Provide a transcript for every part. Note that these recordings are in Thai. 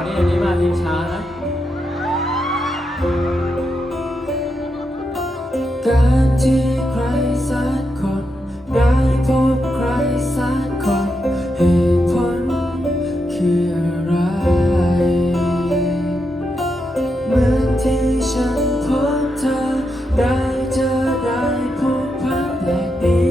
วันนี้อันนี้มาเพลงช้านะการที่ใครสักคนได้พบใครสักคนเหตุผลคืออะไรเหมือนที่ฉันพบเธอได้เจอได้ผูกพันแต่ดี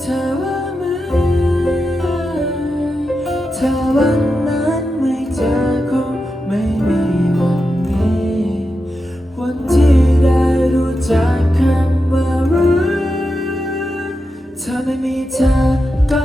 เธอว่าไหมถ้าวัน วันนี้ วันที่ได้รู้จักคำว่ารักถ้าไม่มีเธอก็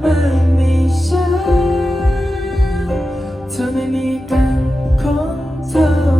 ไม่มีฉันเธอไม่มีกันของเธอ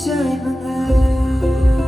ใช่บังเอิ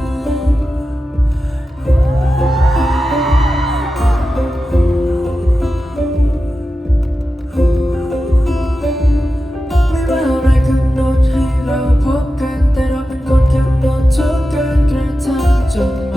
ไม่ว่าอะไรกำหนดให้เราพบกัน แต่เราเป็นคนกำหนดทุกการกระทำจน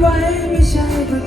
ไว้ไม่ใช่เพื่อ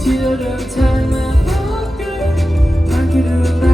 ที่เราเดินทางมาพบกันผ่านกี่เรื่